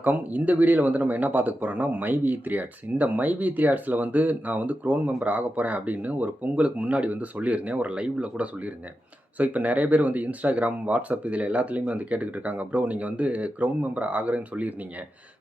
வணக்கம். இந்த வீடியோவில் வந்து நம்ம என்ன பார்த்துக்க போகிறோம்னா மை வி த்ரீ ஆட்ஸ் இந்த மை வி த்ரீ ஆட்ஸில் வந்து நான் வந்து க்ரோன் மெம்பர் ஆக போகிறேன் அப்படின்னு ஒரு பொங்கலுக்கு முன்னாடி வந்து சொல்லியிருந்தேன். ஒரு லைவில் கூட சொல்லியிருந்தேன். ஸோ இப்போ நிறைய பேர் வந்து இன்ஸ்டாகிராம் வாட்ஸ்அப் இதில் எல்லாத்துலேயுமே வந்து கேட்டுக்கிட்டு இருக்காங்க. ப்ரோ நீங்கள் வந்து க்ரௌன் மெம்பர் ஆகிறேன்னு சொல்லியிருந்தீங்க.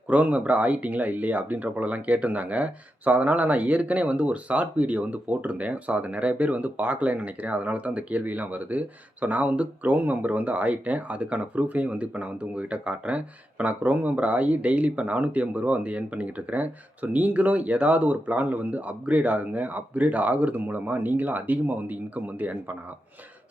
க்ரௌன் மெம்பர் ஆகிட்டீங்களா இல்லையா? அப்படின்ற போலலாம் கேட்டிருந்தாங்க. ஸோ அதனால் நான் ஏற்கனவே வந்து ஒரு ஷார்ட் வீடியோ வந்து போட்டிருந்தேன். ஸோ அதை நிறைய பேர் வந்து பார்க்கலன்னு நினைக்கிறேன். அதனால தான் அந்த கேள்வியெலாம் வருது. ஸோ நான் வந்து க்ரௌன் மெம்பர் வந்து ஆகிட்டேன் அதுக்கான ப்ரூஃபையும் வந்து இப்போ நான் வந்து உங்ககிட்ட காட்டுறேன். இப்போ நான் க்ரௌன் மெம்பர் ஆகி டெய்லி இப்போ நானூற்றி ஐம்பது ரூபா வந்து ஏர்ன் பண்ணிக்கிட்டு இருக்கிறேன். ஸோ நீங்களும் ஏதாவது ஒரு பிளானில் வந்து அப்கிரேட் ஆகுங்க. அப்கிரேட் ஆகிறது மூலமாக நீங்களும் அதிகமாக வந்து இன்கம் வந்து ஏர்ன் பண்ணலாம்.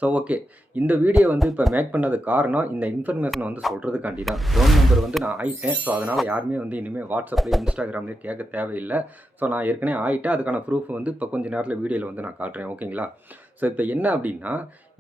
ஸோ ஓகே இந்த வீடியோ வந்து இப்போ மேக் பண்ணது காரணம் இந்த இன்ஃபர்மேஷனை வந்து சொல்கிறதுக்காண்டி தான். ஃபோன் நம்பர் வந்து நான் ஆயிட்டேன். ஸோ அதனால் யாருமே வந்து இனிமேல் வாட்ஸ்அப்லேயே இன்ஸ்டாகிராம்லேயே கேட்க தேவையில்லை. ஸோ நான் ஏற்கனவே ஆயிட்டேன். அதுக்கான ப்ரூஃப் வந்து இப்போ கொஞ்சம் நேரத்தில் வீடியோவில் வந்து நான் காட்டுறேன். ஓகேங்களா ஸோ இப்போ என்ன அப்படின்னா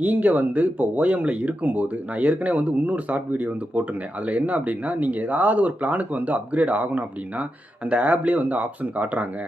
நீங்கள் வந்து இப்போ ஓஎம்மில் இருக்கும்போது நான் ஏற்கனவே வந்து இன்னொரு ஷார்ட் வீடியோ வந்து போட்டிருந்தேன். அதில் என்ன அப்படின்னா நீங்கள் ஏதாவது ஒரு பிளானுக்கு வந்து அப்கிரேட் ஆகணும் அப்படின்னா அந்த ஆப்லேயே வந்து ஆப்ஷன் காட்டுறாங்க.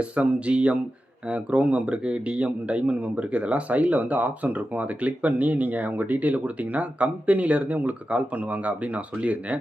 எஸ்எம்ஜிஎம் க்ரோம் க்ரோன் மெம்பருக்கு டிஎம் டைமண்ட் மெம்பருக்கு இதெல்லாம் சைடில் வந்து ஆப்ஷன் இருக்கும். அதை கிளிக் பண்ணி நீங்கள் உங்கள் டீட்டெயிலை கொடுத்தீங்கன்னா கம்பெனிலேருந்தே உங்களுக்கு கால் பண்ணுவாங்க அப்படின்னு நான் சொல்லியிருந்தேன்.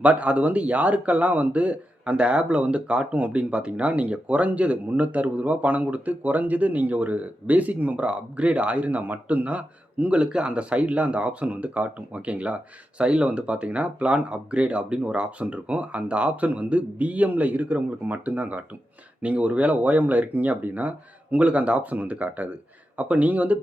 பட் அது வந்து யாருக்கெல்லாம் வந்து அந்த ஆப்பில் வந்து காட்டும் அப்படின்னு பார்த்தீங்கன்னா நீங்கள் குறைஞ்சது முந்நூற்றறுபது ரூபா பணம் கொடுத்து குறைஞ்சது நீங்கள் ஒரு பேசிக் மெம்பராக அப்கிரேட் ஆயிருந்தால் மட்டும்தான் உங்களுக்கு அந்த சைடில் அந்த ஆப்ஷன் வந்து காட்டும். ஓகேங்களா சைடில் வந்து பார்த்தீங்கன்னா பிளான் அப்கிரேட் அப்படின்னு ஒரு ஆப்ஷன் இருக்கும். அந்த ஆப்ஷன் வந்து பிஎம்மில் இருக்கிறவங்களுக்கு மட்டும்தான் காட்டும். நீங்கள் ஒரு வேளை ஓஎம்மில் இருக்கீங்க அப்படின்னா உங்களுக்கு அந்த ஆப்ஷன் வந்து காட்டாது. அப்போ நீங்கள் வந்து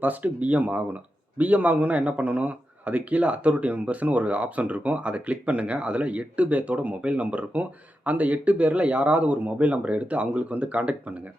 ஃபஸ்ட்டு பிஎம் ஆகணும். பிஎம் ஆகணும்னா என்ன பண்ணணும்? அது கீழே அத்தாரிட்டி மெம்பர்ஸ்னு ஒரு ஆப்ஷன் இருக்கும். அதை கிளிக் பண்ணுங்கள் அதில் எட்டு பேர்த்தோட மொபைல் நம்பர் இருக்கும். அந்த எட்டு பேரில் யாராவது ஒரு மொபைல் நம்பரை எடுத்து அவங்களுக்கு வந்து காண்டாக்ட் பண்ணுங்கள்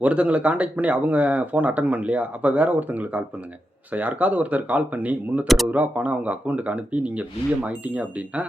ஒருத்தங்களை காண்டாக்ட் பண்ணி அவங்க ஃபோன் அட்டன் பண்ணலையா? அப்போ வேற ஒருத்தங்களுக்கு கால் பண்ணுங்கள் ஸோ யாருக்காவது ஒருத்தர் கால் பண்ணி முந்நூற்றறுபது ரூபா பணம் அவங்க அக்கௌண்ட்டுக்கு அனுப்பி நீங்கள் பிஎம் ஆயிட்டீங்க அப்படின்னா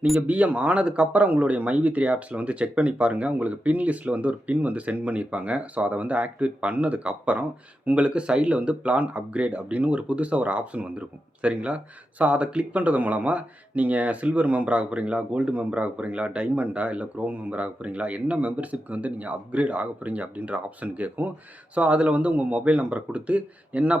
நீங்கள் பிஎம் ஆனதுக்கப்புறம் உங்களுடைய மைவி த்ரீ ஆப்ஸில் வந்து செக் பண்ணி பாருங்கள் உங்களுக்கு பின் லிஸ்ட்டில் வந்து ஒரு பின் வந்து சென்ட் பண்ணியிருப்பாங்க ஸோ அதை வந்து ஆக்டிவேட் பண்ணதுக்கப்புறம் உங்களுக்கு சைடில் வந்து பிளான் அப்கிரேட் அப்படின்னு ஒரு புதுசாக ஒரு ஆப்ஷன் வந்திருக்கும். சரிங்களா? ஸோ அதை கிளிக் பண்ணுறது மூலமாக நீங்கள் சில்வர் மெம்பர் ஆக போகிறீங்களா கோல்டு மெம்பர் ஆக போகிறீங்களா டைமண்டா இல்லை க்ரோன் மெம்பர் ஆக போகிறீங்களா என்ன மெம்பர்ஷிப்க்கு வந்து நீங்கள் அப்கிரேட் ஆக போகிறீங்க அப்படின்ற ஆப்ஷன் கேட்கும் ஸோ அதில் வந்து உங்கள் மொபைல் நம்பரை கொடுத்து என்ன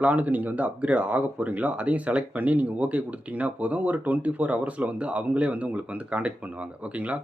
பிளானுக்கு நீங்கள் வந்து அப்கிரேட் ஆக போகிறீங்களோ அதையும் செலக்ட் பண்ணி நீங்கள் ஓகே கொடுத்துட்டிங்கன்னா போதும். ஒரு டுவெண்ட்டி ஃபோர் ஹவர்ஸில் வந்து அவங்களே வந்து உங்களுக்கு வந்து காண்டாக்ட் பண்ணுவாங்க. ஓகேங்களா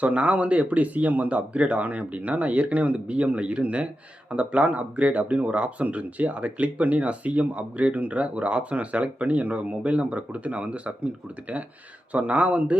ஸோ நான் வந்து எப்படி சிஎம் வந்து அப்கிரேட் ஆனேன் அப்படின்னா நான் ஏற்கனவே வந்து பிஎம்ல இருந்தேன். அந்த பிளான் அப்கிரேட் அப்படின்னு ஒரு ஆப்ஷன் இருந்துச்சு. அதை கிளிக் பண்ணி நான் சிஎம் அப்கிரேடுன்ற ஒரு ஆப்ஷனை செலக்ட் பண்ணி என்னோட மொபைல் நம்பரை கொடுத்து நான் வந்து சப்மிட் கொடுத்துட்டேன். ஸோ நான் வந்து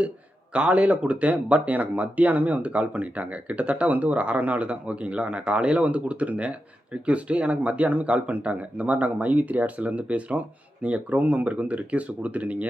காலையில் கொடுத்தேன். பட் எனக்கு மத்தியானமே வந்து கால் பண்ணிட்டாங்க. கிட்டத்தட்ட வந்து ஒரு அரை நாள் தான். ஓகேங்களா? நான் காலையில் வந்து கொடுத்துருந்தேன். ரிக்வெஸ்ட்டு எனக்கு மத்தியானமே கால் பண்ணிட்டாங்க. இந்த மாதிரி நாங்கள் மைவி த்ரீ ஆர்ட்ஸ்லேருந்து பேசுகிறோம் நீங்கள் க்ரோம் மெம்பருக்கு வந்து ரிக்வெஸ்ட் கொடுத்துருந்தீங்க.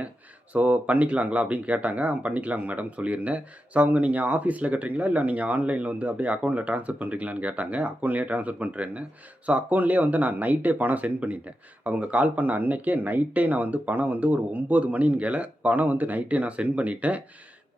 ஸோ பண்ணிக்கலாங்களா? அப்படின்னு கேட்டாங்க. பண்ணிக்கலாங்க மேடம் சொல்லியிருந்தேன். ஸோ அவங்க நீங்கள் ஆஃபீஸில் கட்டுறீங்களா? இல்லை நீங்கள் ஆன்லைனில் வந்து அப்படியே அக்கௌண்ட்டில் ட்ரான்ஸ்ஃபர் பண்ணுறீங்களான்னு கேட்டாங்க. அக்கௌண்ட்லேயே ட்ரான்ஸ்ஃபர் பண்ணுறேன்னு ஸோ அக்கௌண்ட்லேயே வந்து நான் நைட்டே பணம் சென்ட் பண்ணிட்டேன். அவங்க கால் பண்ண அன்னைக்கே நைட்டே நான் வந்து பணம் வந்து ஒரு ஒம்பது மணின்னு கேல பணம் வந்து நைட்டே நான் சென்ட் பண்ணிட்டேன்.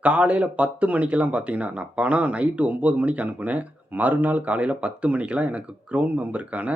காலையில் பத்து மணிக்கெல்லாம் பார்த்தீங்கன்னா நான் பணம் நைட்டு ஒம்பது மணிக்கு அனுப்புனேன். மறுநாள் காலையில் பத்து மணிக்கெல்லாம் எனக்கு க்ரௌன் மெம்பருக்கான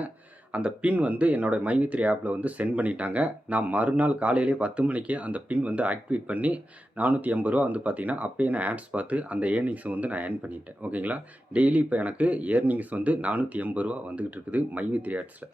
அந்த பின் வந்து என்னோட மைவித்ரி ஆப்பில் வந்து சென்ட் பண்ணிட்டாங்க. நான் மறுநாள் காலையிலே பத்து மணிக்கு அந்த பின் வந்து ஆக்டிவேட் பண்ணி நானூற்றி எண்பது ரூபா வந்து பார்த்தீங்கன்னா அப்போயே நான் ஆட்ஸ் பார்த்து அந்த ஏர்னிங்ஸ் வந்து நான் ஏர்ன் பண்ணிட்டேன். ஓகேங்களா? டெய்லி இப்போ எனக்கு ஏர்னிங்ஸ் வந்து நானூற்றி எண்பது ரூபா வந்துக்கிட்டு இருக்குது மைவித்ரி ஆட்ஸில்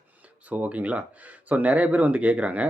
ஸோ ஓகேங்களா? ஸோ நிறைய பேர் வந்து கேட்குறாங்க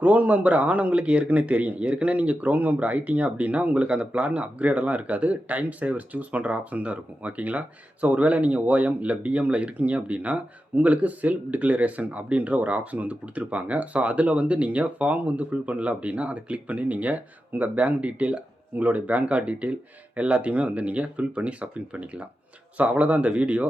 க்ரோன் மெம்பர் ஆனவங்களுக்கு ஏற்கனவே தெரியும். ஏற்கனவே நீங்கள் க்ரோன் மெம்பர் ஆகிட்டீங்க அப்படின்னா உங்களுக்கு அந்த பிளான் அப்கிரேடெல்லாம் இருக்காது. டைம் சேவர்ஸ் சூஸ் பண்ணுற ஆப்ஷன் தான் இருக்கும். ஓகேங்களா ஸோ ஒருவேளை நீங்கள் ஓஎம் இல்லை பிஎம்ல இருக்கீங்க அப்படின்னா உங்களுக்கு செல்ஃப் டிக்ளரேஷன் அப்படின்ற ஒரு ஆப்ஷன் வந்து கொடுத்துருப்பாங்க. ஸோ அதில் வந்து நீங்கள் ஃபார்ம் வந்து ஃபில் பண்ணல அப்படின்னா அதை கிளிக் பண்ணி நீங்கள் உங்கள் பேங்க் டீட்டெயில் உங்களுடைய பேங்க் கார்டு டீட்டெயில் எல்லாத்தையுமே வந்து நீங்கள் ஃபில் பண்ணி சப்மிட் பண்ணிக்கலாம். ஸோ அவ்வளோதான் இந்த வீடியோ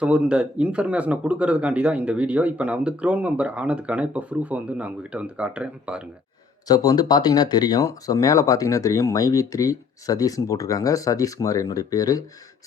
ஸோ இந்த இன்ஃபர்மேஷனை கொடுக்கறதுக்காண்டி தான் இந்த வீடியோ இப்போ நான் வந்து க்ரோன் மெம்பர் ஆனதுக்கான இப்போ ப்ரூஃபை வந்து நான் உங்ககிட்ட வந்து காட்டுறேன் பாருங்கள் ஸோ இப்போ வந்து பார்த்தீங்கன்னா தெரியும். ஸோ மேலே பார்த்தீங்கன்னா தெரியும். மைவி த்ரீ சதீஷ்னு போட்டிருக்காங்க. சதீஷ்குமார் என்னுடைய பேர்.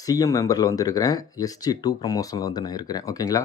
சிஎம் மெம்பரில் வந்து இருக்கிறேன். எஸ்டி டூ ப்ரமோஷனில் வந்து நான் இருக்கிறேன். ஓகேங்களா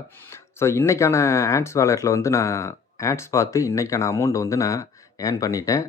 ஸோ இன்றைக்கான ஆட்ஸ் வேலெட்டில் வந்து நான் ஆட்ஸ் பார்த்து இன்றைக்கான அமௌண்ட் வந்து நான் ஏர்ன் பண்ணிட்டேன்.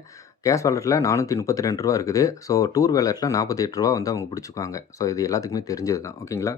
கேஷ் வாலெட்டில் நானூற்றி முப்பத்தி ரெண்டு ரூபா இருக்குது. ஸோ டூர் வேலெட்டில் நாற்பத்தி எட்டு ரூபா வந்து அவங்க பிடிச்சிக்குவாங்க. ஸோ இது எல்லாத்துக்குமே தெரிஞ்சது தான். ஓகேங்களா?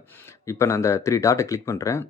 இப்போ நான் அந்த த்ரீ டாட்டை கிளிக் பண்ணுறேன்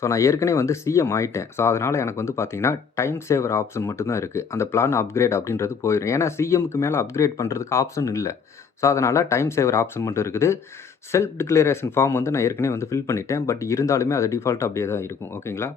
ஸோ நான் ஏற்கனவே வந்து சிஎம் ஆயிட்டேன். ஸோ அதனால் எனக்கு வந்து பார்த்தீங்கன்னா டைம் சேவர் ஆப்ஷன் மட்டும்தான் இருக்குது அந்த பிளான் அப்கிரேட் அப்படின்றது போயிடும் ஏன்னா சிஎம்க்கு மேலே அப்கிரேட் பண்ணுறதுக்கு ஆப்ஷன் இல்லை. ஸோ அதனால் டைம் சேவர் ஆப்ஷன் மட்டும் இருக்குது. செல்ஃப் டிக்ளரேஷன் ஃபார்ம் வந்து நான் ஏற்கனவே வந்து ஃபில் பண்ணிட்டேன். பட் இருந்தாலுமே அது டிஃபால்ட் அப்படியே தான் இருக்கும். ஓகேங்களா?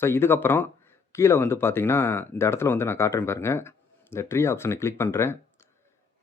ஸோ இதுக்கப்புறம் கீழே வந்து பார்த்தீங்கன்னா இந்த இடத்துல வந்து நான் காட்டுறேன் பாருங்கள் இந்த ட்ரீ ஆப்ஷனை கிளிக் பண்ணுறேன்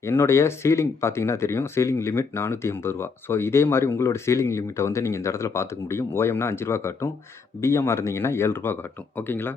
என்னுடைய சீலிங் பார்த்தீங்கன்னா தெரியும். சீலிங் லிமிட் நானூற்றி எண்பது ரூபா. ஸோ இதே மாதிரி உங்களோட சீலிங் லிமிட்டை வந்து நீங்கள் இந்த இடத்துல பார்த்துக்க முடியும். ஓஎம்னா அஞ்சு ரூபா காட்டும். பிஎம்மாக இருந்தீங்கன்னா ஏழு ரூபா காட்டும். ஓகேங்களா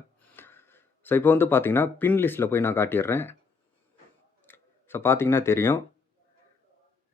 ஸோ இப்போ வந்து பார்த்தீங்கன்னா பின் லிஸ்ட்டில் போய் நான் காட்டிடுறேன். ஸோ பார்த்தீங்கன்னா தெரியும்.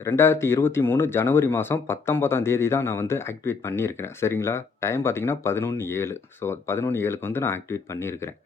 ரெண்டாயிரத்தி இருபத்தி மூணு ஜனவரி மாதம் பத்தொன்பதாம் தேதி தான் நான் வந்து ஆக்டிவேட் பண்ணியிருக்கிறேன். சரிங்களா? டைம் பார்த்தீங்கன்னா பதினொன்று ஏழு. ஸோ பதினொன்று ஏழுக்கு வந்து நான் ஆக்டிவேட் பண்ணியிருக்கிறேன்.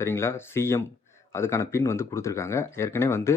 சரிங்களா? சிஎம் அதுக்கான பின் வந்து கொடுத்துருக்காங்க. ஏற்கனவே வந்து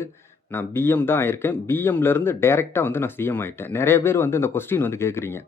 நான் பிஎம் தான் ஆயிருக்கேன். பிஎம்லேருந்து டேரெக்டாக வந்து நான் சிஎம் ஆகிட்டேன் நிறைய பேர் வந்து இந்த கொஸ்டின் வந்து கேட்குறீங்க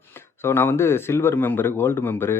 ஸோ நான் வந்து silver member gold member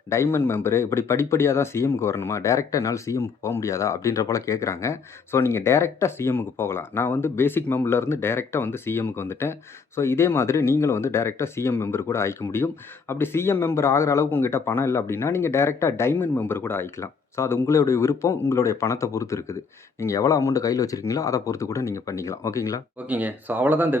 diamond member இப்படி படிப்படியாக தான் சிஎம்க்கு வரணுமா? டேரெக்டாக என்னால் சிஎம்க்கு போக முடியாதா? அப்படின்ற போல் கேட்குறாங்க ஸோ நீங்கள் டேரெக்டாக சிஎம்க்கு போகலாம். நான் வந்து பேசிக் மெம்பர்லேருந்து டேரெக்டாக வந்து சிஎம்க்கு வந்துட்டேன். ஸோ இதே மாதிரி நீங்களும் வந்து டேரெக்டாக சிஎம் மெம்பர் கூட ஆயிக்க முடியும். அப்படி சிஎம் மெம்பர் ஆகிற அளவுக்கு உங்ககிட்ட பணம் இல்லை அப்படின்னா நீங்கள் டேரெக்டாக டைமண்ட் மெம்பர் கூட ஆயிக்கலாம். ஸோ அது உங்களுடைய விருப்பம் உங்களுடைய பணத்தை பொறுத்து இருக்குது. நீங்கள் எவ்வளோ அமௌண்ட் கையில் வச்சுருக்கீங்களோ அதை பொறுத்து கூட நீங்கள் பண்ணிக்கலாம். ஓகேங்களா ஓகேங்க ஸோ அவ்வளோதான் இந்த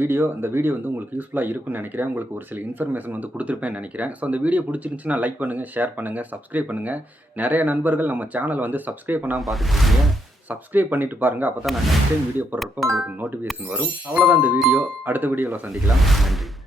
வீடியோ இந்த வீடியோ வந்து உங்களுக்கு யூஸ்ஃபுல்லாக இருக்கும்னு நினைக்கிறேன். உங்களுக்கு ஒரு சில இன்ஃபர்மேஷன் வந்து கொடுத்துருப்பேன்னு நினைக்கிறேன். ஸோ அந்த வீடியோ பிடிச்சிருந்துச்சுன்னா லைக் பண்ணுங்கள் ஷேர் பண்ணுங்கள் சப்ஸ்கிரைப் பண்ணுங்கள் நிறைய நண்பர்கள் நம்ம சேனலை வந்து சப்ஸ்கிரைப் பண்ணாமல் பார்த்துட்டு சப்ஸ்கிரைப் பண்ணிட்டு பாருங்கள் அப்போ தான் நான் நெக்ஸ்ட் டைம் வீடியோ போடுறப்போ உங்களுக்கு நோட்டிஃபிகேஷன் வரும். அவ்வளோதான் இந்த வீடியோ அடுத்த வீடியோவில் சந்திக்கலாம். நன்றி.